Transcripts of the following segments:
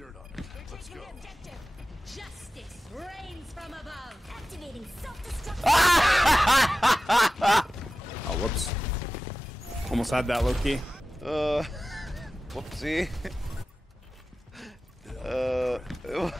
Let's go. Justice reigns from above. Activating self-destruct. Oh, whoops. Almost had that, Loki. Uh, whoopsie. Uh, it, was,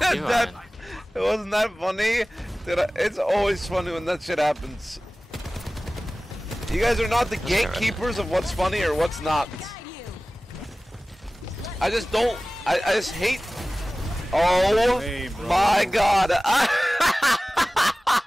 that, it wasn't that funny. Dude, I- it's always funny when that shit happens. You guys are not the gatekeepers of what's funny or what's not. I just don't. I, I just hate. Oh Hey, my god.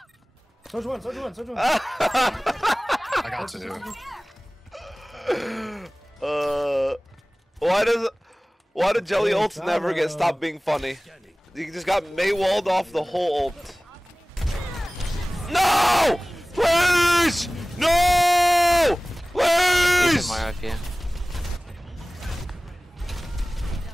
Soldier one, soldier one, soldier one. I got two. Uh, why does why did Jelly Oh, ults never get Chavo. stopped being funny? You just got Meiwalled off the whole ult. No! Please! No! Please!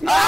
IPA.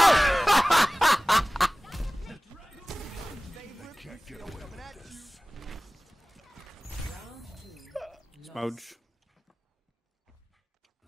Smooge.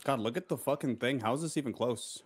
God, look at the fucking thing. How is this even close?